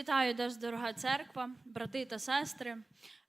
Вітаю, дорога церква, брати та сестри.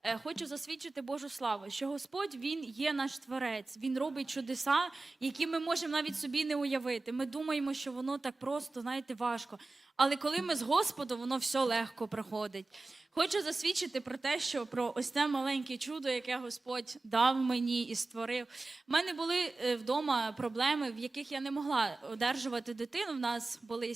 Е, Хочу засвідчити Божу славу, що Господь Він є наш творець. Він робить чудеса, які ми можемо навіть собі не уявити. Ми думаємо, що воно так просто, знаєте, важко. Але коли ми з Господом, воно все легко проходить. Хочу засвідчити про те, що про ось це маленьке чудо, яке Господь дав мені і створив. У мене були е, вдома проблеми, в яких я не могла одержувати дитину. В нас були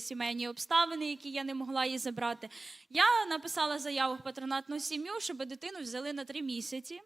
сімейні обставини, які я не могла її забрати. Я написала заяву в патронатну сім'ю, щоб дитину взяли на три місяці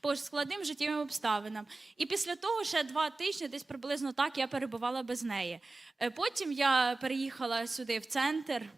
по складним життєвим обставинам. І після того ще два тижні, десь приблизно так, я перебувала без неї. Е, Потім я переїхала сюди в центр.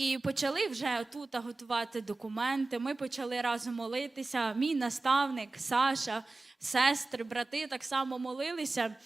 І почали вже тут готувати документи. Ми почали разом молитися. Мій наставник, Саша, сестри, брати так само молилися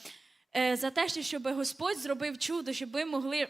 е, за те, що- щоб Господь зробив чудо, щоб ми могли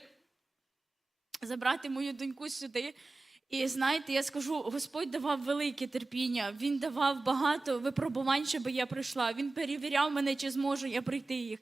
забрати мою доньку сюди. І знаєте, я скажу, Господь давав велике терпіння. Він давав багато випробувань, щоб я прийшла. Він перевіряв мене, чи зможу я пройти їх.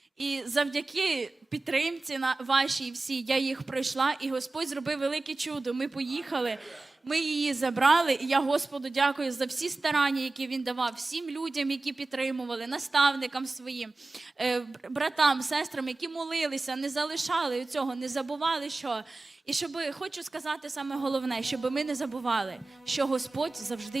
І завдяки підтримці на вашій всій я їх пройшла, і Господь зробив велике чудо. Ми поїхали, ми її забрали. І я Господу дякую за всі старання, які він давав, всім людям, які підтримували, наставникам своїм, е, братам, сестрам, які молилися, не залишали цього, не забували що. І щоб хочу сказати саме головне, щоб ми не забували, що Господь завжди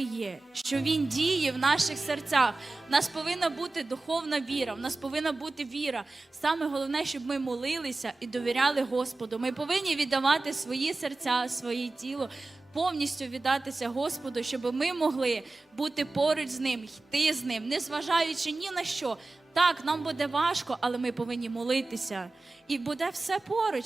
є, що Він діє в наших серцях. У нас повинна бути духовна віра, в нас повинна бути віра. Саме головне, щоб ми молилися і довіряли Господу. Ми повинні віддавати свої серця, своє тіло. Повністю віддатися Господу, щоб ми могли бути поруч з ним, йти з ним, не зважаючи ні на що. Так, нам буде важко, але ми повинні молитися. І буде все поруч.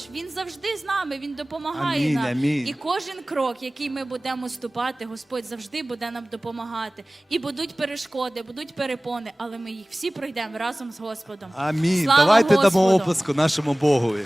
Він завжди з нами, він допомагає Амінь, нам. амінь. І кожен крок, який ми будемо ступати, Господь завжди буде нам допомагати. І будуть перешкоди, будуть перепони, але ми їх всі пройдемо разом з Господом. Амінь. Слава Давайте дамо Господу! оплеску нашому Богові.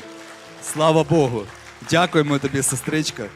Слава Богу. Дякуємо тобі, сестричка.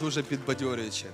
Дуже підбадьорююче.